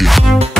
You.